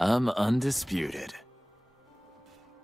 I'm undisputed.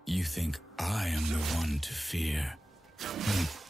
You think I am the one to fear? Hmm.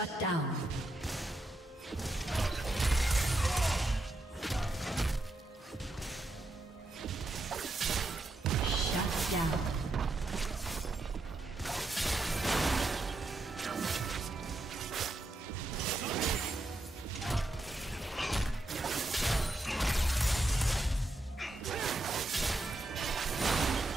Shut down.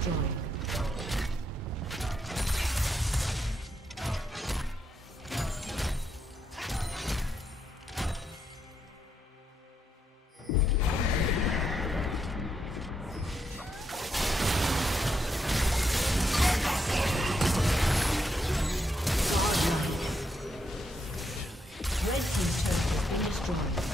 destroyed.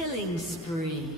Killing spree.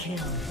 Kill.